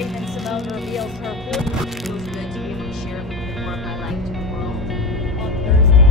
story, and Simone reveals her good to be able to share the work I like to the world on Thursday.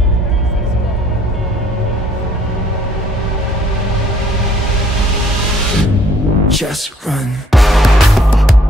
Just run.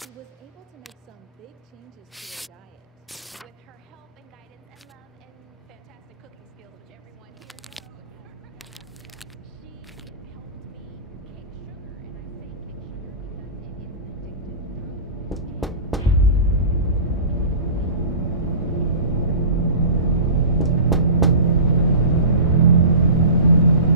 he was able